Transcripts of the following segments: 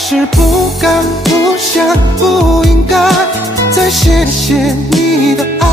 是不敢、不想、不应该再谢谢你的爱，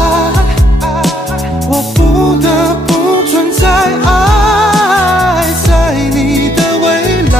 我不得不存在爱在你的未来，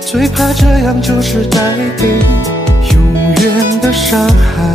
最怕这样就是带给永远的伤害。